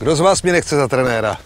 Kdo z vás mě nechce za trenéra?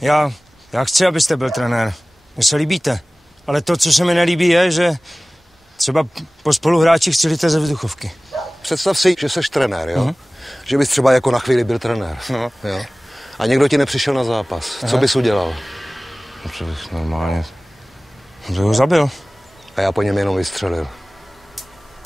Já, já chci, abyste byl trenér. Mně se líbíte. Ale to, co se mi nelíbí, je, že třeba po spoluhráčích střílíte ze vzduchovky. Představ si, že jsi trenér, jo? Mm-hmm. Že bys třeba jako na chvíli byl trenér. No. Jo. A někdo ti nepřišel na zápas. Aha. Co bys udělal? No, co bys normálně... To ho zabil. A já po něm jenom vystřelil.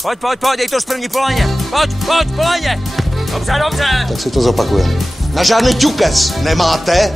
Pojď, pojď, pojď, dej to z první polaně. Pojď, pojď, polaně. Dobře, dobře. Tak si to zopakujeme. Na žádný ťukec nemáte,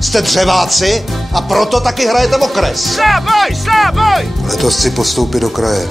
jste dřeváci a proto taky hrajete v okres. Sláboj, sláboj! Letos chci postoupit do kraje.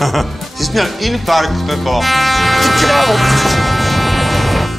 Ty jsi měl infarkt, Pepo.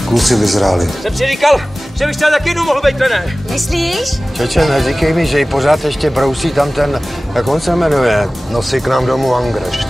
Kluci vyzráli. Jsem si říkal, že bych třeba taky jednou mohl být trenér. Myslíš? Čeče, neříkej mi, že ji pořád ještě brousí tam ten, jak on se jmenuje, nosí k nám domů Angrešt.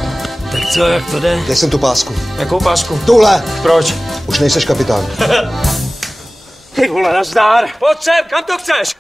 Tak co, jak to jde? Dej jsem tu pásku. Jakou pásku? Tuhle! Proč? Už nejseš kapitán. Ty vole, nazdár. Pojď sem, kam to chceš?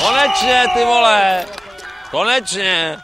Konečně, ty vole! Konečně!